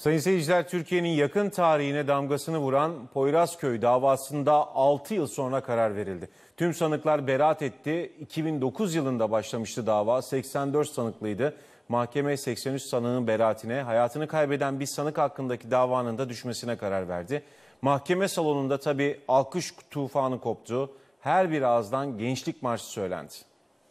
Sayın seyirciler Türkiye'nin yakın tarihine damgasını vuran Poyrazköy davasında 6 yıl sonra karar verildi. Tüm sanıklar beraat etti. 2009 yılında başlamıştı dava. 84 sanıklıydı. Mahkeme 83 sanığın beraatine, hayatını kaybeden bir sanık hakkındaki davanın da düşmesine karar verdi. Mahkeme salonunda tabii alkış tufanı koptu. Her bir ağızdan gençlik marşı söylendi.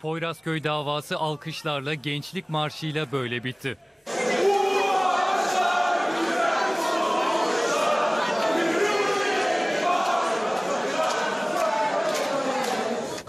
Poyrazköy davası alkışlarla, gençlik marşıyla böyle bitti.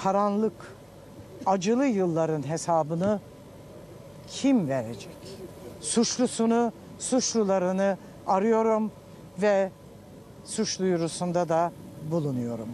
karanlık, acılı yılların hesabını kim verecek? Suçlusunu, suçlularını arıyorum ve suç duyurusunda da bulunuyorum.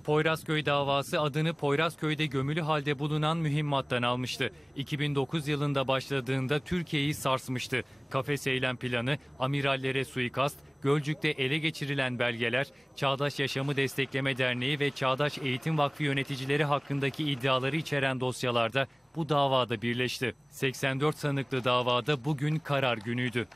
Poyrazköy davası adını Poyrazköy'de gömülü halde bulunan mühimmattan almıştı. 2009 yılında başladığında Türkiye'yi sarsmıştı. Kafes eylem planı, amirallere suikast, Gölcük'te ele geçirilen belgeler, Çağdaş Yaşamı Destekleme Derneği ve Çağdaş Eğitim Vakfı yöneticileri hakkındaki iddiaları içeren dosyalarda bu davada birleşti. 84 sanıklı davada bugün karar günüydü.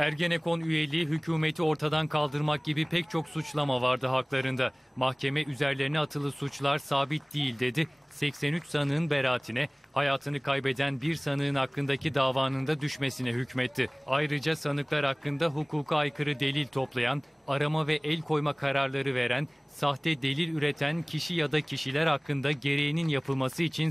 Ergenekon üyeliği hükümeti ortadan kaldırmak gibi pek çok suçlama vardı haklarında. Mahkeme üzerlerine atılı suçlar sabit değil dedi. 83 sanığın beraatine, hayatını kaybeden bir sanığın hakkındaki davanın da düşmesine hükmetti. Ayrıca sanıklar hakkında hukuka aykırı delil toplayan, arama ve el koyma kararları veren, sahte delil üreten kişi ya da kişiler hakkında gereğinin yapılması için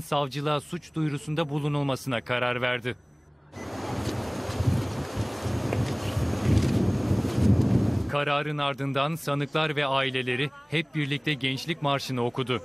savcılığa suç duyurusunda bulunulmasına karar verdi. Kararın ardından sanıklar ve aileleri hep birlikte Gençlik Marşı'nı okudu.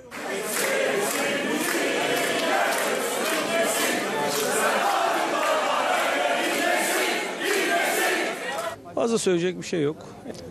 Fazla söyleyecek bir şey yok.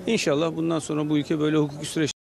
İnşallah bundan sonra bu ülke böyle hukuki süreç